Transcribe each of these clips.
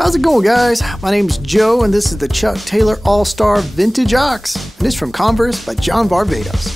How's it going, guys? My name's Joe, and this is the Chuck Taylor All Star Vintage Ox, and it's from Converse by John Varvatos.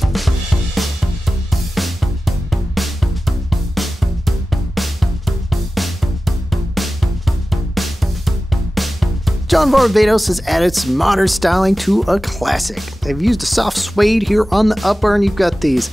John Varvatos has added some modern styling to a classic. They've used a soft suede here on the upper, and you've got these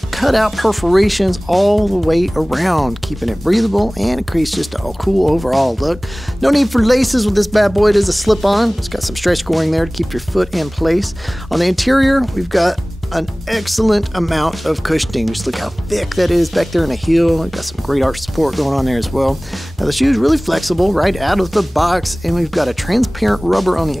cutout perforations all the way around, keeping it breathable and it creates just a cool overall look. No need for laces with this bad boy. It is a slip on. It's got some stretch going there to keep your foot in place. On the interior, we've got an excellent amount of cushioning. Just look how thick that is back there in the heel. Got some great arch support going on there as well. Now the shoe is really flexible right out of the box and we've got a transparent rubber on the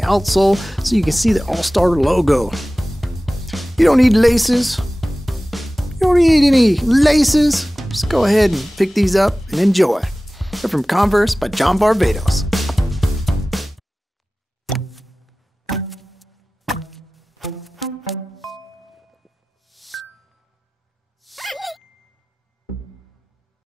outsole so you can see the All-Star logo. You don't need laces. You don't need any laces. Just go ahead and pick these up and enjoy. They're from Converse by John Varvatos.